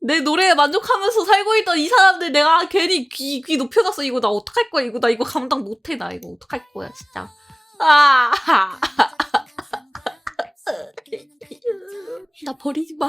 내 노래에 만족하면서 살고 있던 이 사람들 내가 괜히 귀, 귀 높여놨어. 이거 나 어떡할 거야. 이거 나 이거 감당 못해. 나 이거 어떡할 거야, 진짜. 아! 나 버리지 마.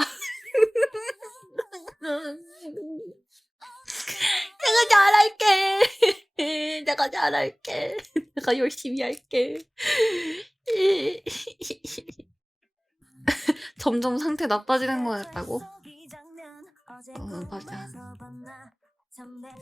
내가 잘할게. 내가 잘할게. 내가 열심히 할게. 점점 상태 나빠지는 거 같다고? 어, 맞아.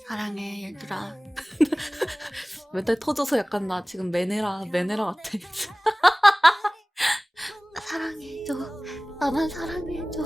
사랑해, 얘들아. 맨날 터져서 약간 나 지금 메네라, 메네라 같아. 사랑해줘. 나만 사랑해줘.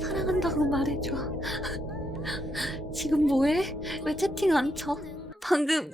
사랑한다고 말해줘. 지금 뭐해? 왜 채팅 안 쳐? 방금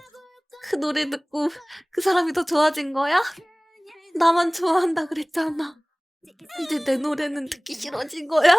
그 노래 듣고 그 사람이 더 좋아진 거야? 나만 좋아한다 그랬잖아. 이제 내 노래는 듣기 싫어진 거야?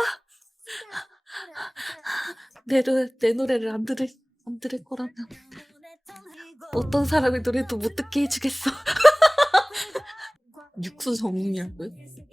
내, 노, 내 노래를 안 들을, 안 들을 거라면 어떤 사람의 노래도 못 듣게 해주겠어. 육수 전문이라고요?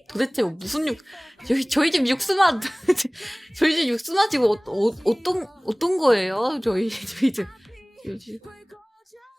도대체 무슨 육, 저희, 저희 집 육수맛, 저희 집 육수맛 지금 어, 어, 어떤, 어떤 거예요? 저희, 저희 집,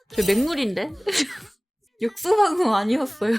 저희 맹물인데? 육수 방송 아니었어요?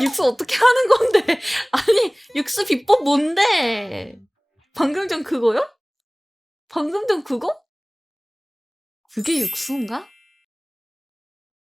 육수 어떻게 하는 건데? 아니, 육수 비법 뭔데? 방금 전 그거요? 방금 전 그거? 그게 육수인가?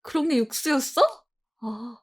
그런 게 육수였어? 아,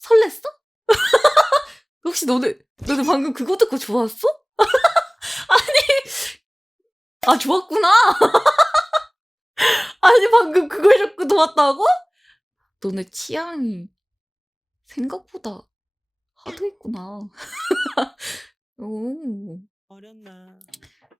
설렜어? 혹시 너네, 너네 방금 그거 듣고 좋았어? 아니, 아, 좋았구나. 아니, 방금 그걸 듣고 좋았다고? 너네 취향이 생각보다 하도 있구나. 오. 어렸나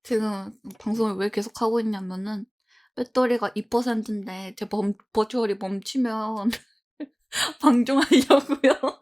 지금 방송을 왜 계속 하고 있냐면은 배터리가 2%인데 제 범, 버추얼이 멈추면 방종하려고요.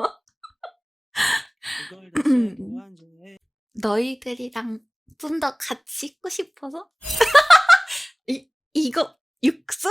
한지에 너희들이랑 좀 더 같이 있고 싶어서 이 이거 육수?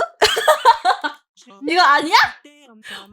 이거 아니야?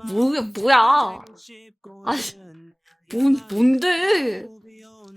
뭐야 뭐야? 아니, 뭔 뭔데?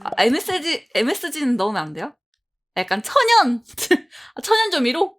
아, MSG MSG는 넣으면 안 돼요? 약간 천연 아, 천연 조미료?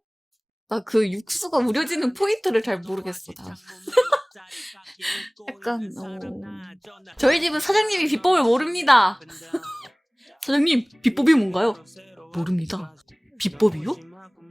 나그 육수가 우려지는 포인트를 잘 모르겠어. 나. 약간 어... 저희 집은 사장님이 비법을 모릅니다. 사장님 비법이 뭔가요? 모릅니다. 비법이요?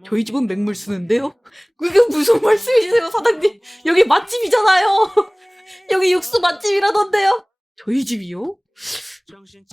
저희 집은 맹물 쓰는데요. 그게 무슨 말씀이세요, 사장님? 여기 맛집이잖아요. 여기 육수 맛집이라던데요. 저희 집이요?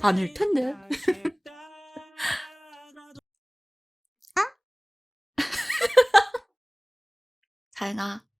아닐 텐데. 잘 가. 사랑해.